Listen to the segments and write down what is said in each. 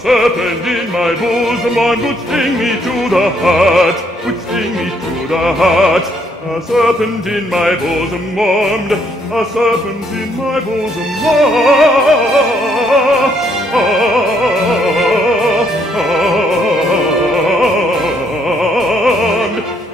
serpent in my bosom one would sting me to the heart, would sting me to the heart. A serpent in my bosom warmed, a serpent in my bosom warmed.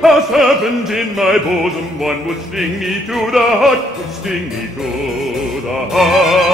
A serpent in my bosom one would sting me to the heart, would sting me to the heart.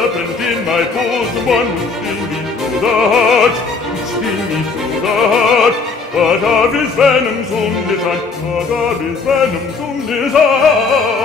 Serpent in my bosom, one would sting me to the heart, would sting me to the heart. But of his venom soon design, er but of his venom soon design.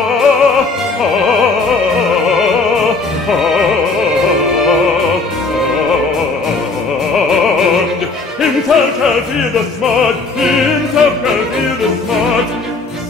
Himself shall feel the smart, himself shall feel the smart.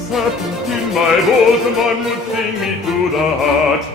Serpent in my bosom, one would sting me to the heart.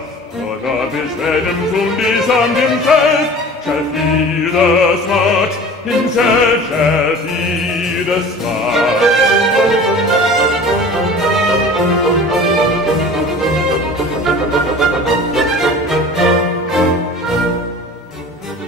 gab ich jedem Sundis an dem Chef, Chef jedes Matsch, im Chef, Chef jedes Matsch.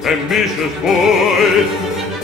Ambitious boy,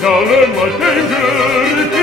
now learn what danger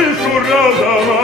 is to rouse